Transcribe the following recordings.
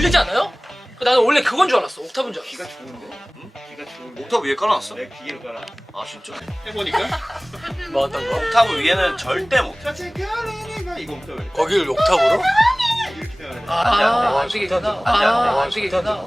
들리지 않아요? 나는 원래 그건 줄 알았어. 옥타브인 줄 알았어. 귀가 좋은데? 응? 귀가 좋은데? 옥타브 위에 깔아놨어? 내 귀로 깔아. 아 진짜? 해보니까? 뭐 어떤 거? 옥타브 위에는 절대 못. 자체 가리니가 이거 옥타브. 거기를 옥타브로? 이렇게 되면 아, 아, 안 되겠구나. 아, 안 되겠구나.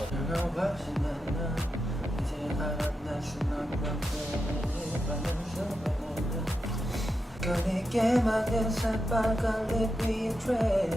꺼내게 만든 새빨간 립 위에 트레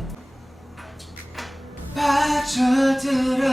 빠져들어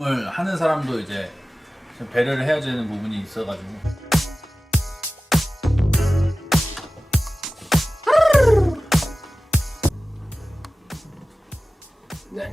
을 하는 사람도 이제 좀 배려를 해야 되는 부분이 있어가지고.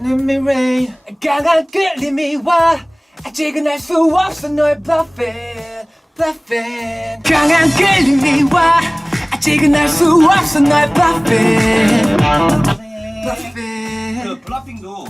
눈이 rain 강한 끌림이 와. 아직은 알 수 없어 너의 bluffing bluffing. 강한 끌림이 와 아직은 알수 없어 너의 bluffing. Bluffing. 그 블라핑도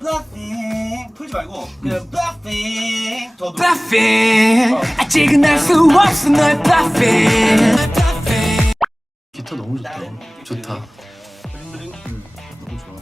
블라핑 풀지 말고 그냥 블라핑 더 높이. bluffing. 아직은 알수 없어 너의 bluffing. 기타 너무 좋다. 좋다. 너무 좋아.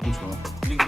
너무 좋아.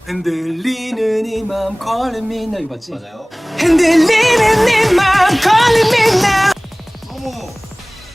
흔들리는 이맘 calling me now 이거 맞지? 맞아요. 흔들리는 이맘 calling me now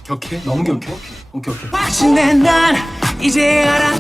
격해? 너무 격해? 오케이 오케이 확신해 난 이제 알아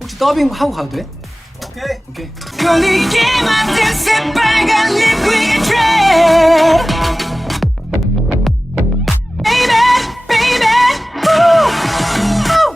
혹시 더빙 하고 가도 돼? 오케이. 오케이 걸리게 만든 새빨간 립 위에 트레 Baby, baby, ooh, ow,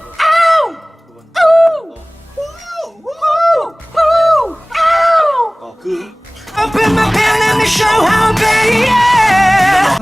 ooh, ooh, ooh, ooh, ow. 어, 그 Open my pen, let me show how,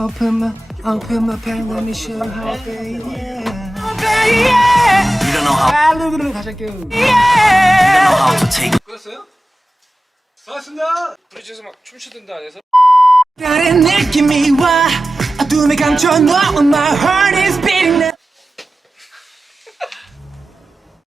baby. Open my, open my pen, let me show how, baby. Oh, baby. You don't know how. 아, 르르르 다시 할게요. You don't know how to take. 다른 느낌이 와 어둠에 감춰 놓은 my heart